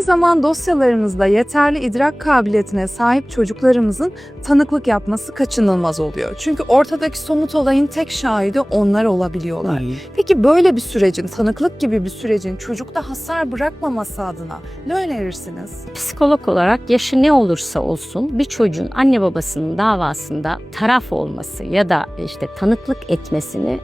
zaman dosyalarımızda yeterli idrak kabiliyetine sahip çocuklarımızın tanıklık yapması kaçınılmaz oluyor. Çünkü ortadaki somut olayın tek şahidi onlar olabiliyorlar. Peki böyle bir sürecin, tanıklık gibi bir sürecin çocukta hasar bırakmaması adına ne önerirsiniz? Psikolog olarak yaşı ne olursa olsun bir çocuğun anne babasının davasında taraf olması ya da işte tanıklık etmesini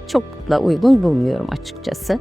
çok da uygun bulmuyorum açıkçası.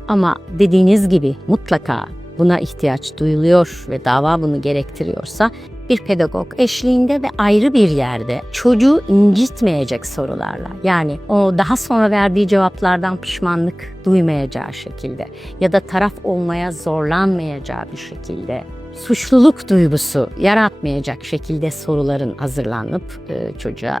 Ama dediğiniz gibi mutlaka buna ihtiyaç duyuluyor ve dava bunu gerektiriyorsa bir pedagog eşliğinde ve ayrı bir yerde çocuğu incitmeyecek sorularla yani o daha sonra verdiği cevaplardan pişmanlık duymayacağı şekilde ya da taraf olmaya zorlanmayacağı bir şekilde suçluluk duygusu yaratmayacak şekilde soruların hazırlanıp e, çocuğa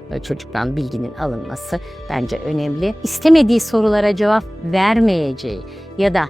e, çocuktan bilginin alınması bence önemli. İstemediği sorulara cevap vermeyeceği ya da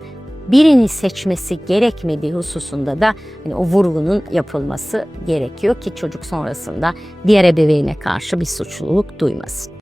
birini seçmesi gerekmediği hususunda da hani o vurgunun yapılması gerekiyor ki çocuk sonrasında diğer ebeveyne karşı bir suçluluk duymasın.